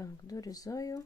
Так, дорізаю.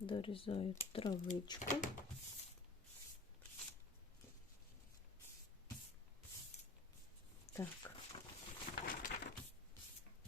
Дорізаю травичку. Так.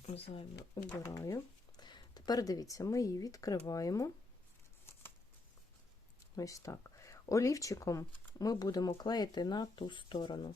Зайве убираю. Тепер дивіться, ми її відкриваємо. Ось так. Олівчиком ми будемо клеїти на ту сторону.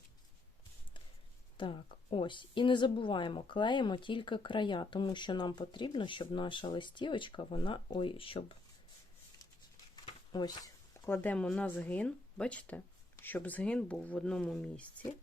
Так, ось. І не забуваємо, клеїмо тільки края, тому що нам потрібно, щоб наша листівочка, вона, ой, щоб ось, кладемо на згин, бачите, щоб згин був в одному місці.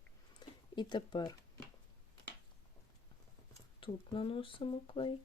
І тепер тут наносимо клей.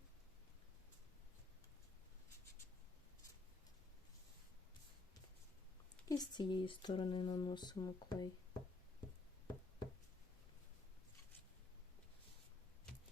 І з цієї сторони наносимо клей.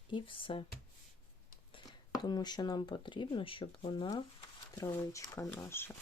І все. Тому що нам потрібно, щоб вона, травичка наша,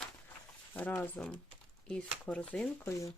разом із корзинкою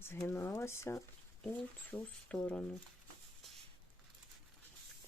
згиналася у цю сторону.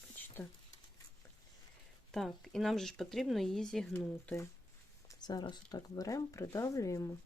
Бачите? Так, і нам же ж потрібно її зігнути. Зараз отак беремо, придавлюємо.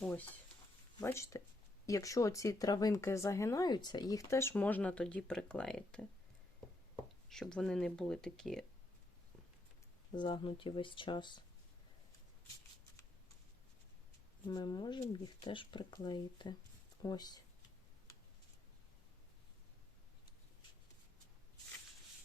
Ось, бачите? Якщо ці травинки загинаються, їх теж можна тоді приклеїти, щоб вони не були такі загнуті весь час. Ми можемо їх теж приклеїти. Ось.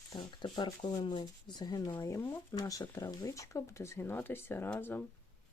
Так, тепер, коли ми згинаємо, наша травичка буде згинатися разом,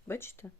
бачите?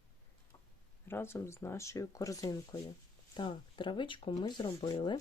Разом з нашою корзинкою. Так, травичку ми зробили.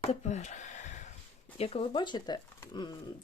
Тепер, як ви бачите,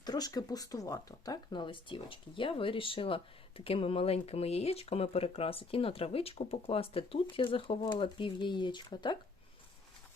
трошки пустувато, так, на листівочці. Я вирішила такими маленькими яєчками перекрасити і на травичку покласти. Тут я заховала пів яєчка, так?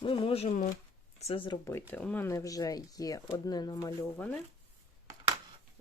Ми можемо це зробити. У мене вже є одне намальоване.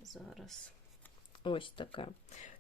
Зараз ось таке.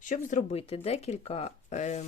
Щоб зробити декілька. Е,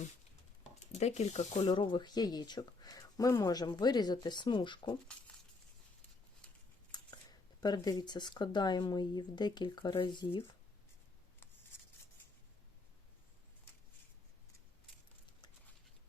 декілька кольорових яєчок. Ми можемо вирізати смужку. Тепер дивіться, складаємо її в декілька разів.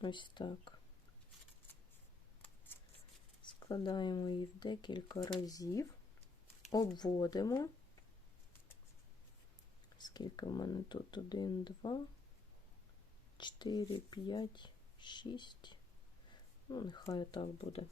Ось так. Складаємо її в декілька разів, обводимо. Скільки в мене тут? Один, два. 4, 5, 6. Ну, нехай так буде.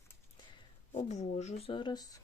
Обвожу зараз.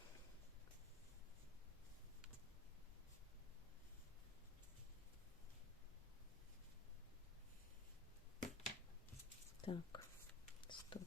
Так, стоп,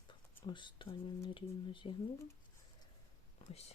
останню нерівно зігнула. Ось.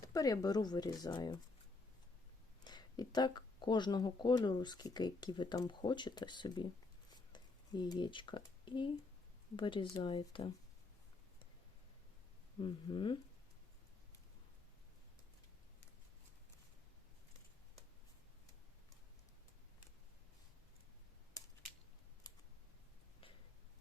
Тепер я беру, вирізаю. І так, кожного кольору, скільки які ви там хочете собі яєчка і вирізаєте. Угу.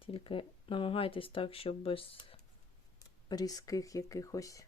Тільки намагайтесь так, щоб без різких якихось,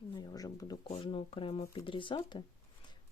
ну, я вже буду кожну окремо підрізати.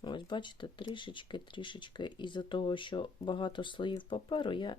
Ось, бачите, трішечки, трішечки, із-за того, що багато слоїв паперу, я,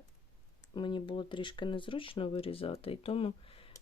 мені було трішки незручно вирізати, і тому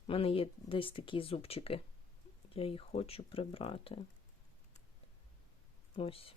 в мене є десь такі зубчики. Я їх хочу прибрати. Ось.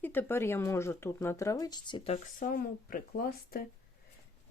І тепер я можу тут на травичці так само прикласти.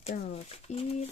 Так, і,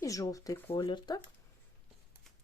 і жовтий колір, так?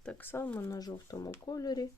Так само на жовтому кольорі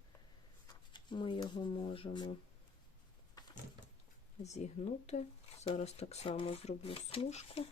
ми його можемо зігнути. Зараз так само зроблю смужку.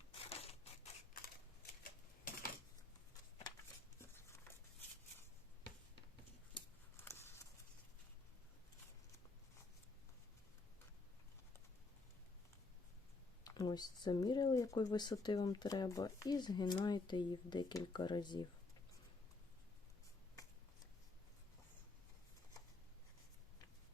Ось, заміряли, якої висоти вам треба, і згинаєте її в декілька разів.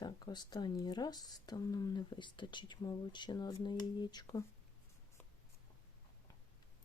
Так, останній раз, там нам не вистачить, мабуть, на одне яєчко.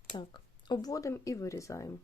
Так, обводимо і вирізаємо.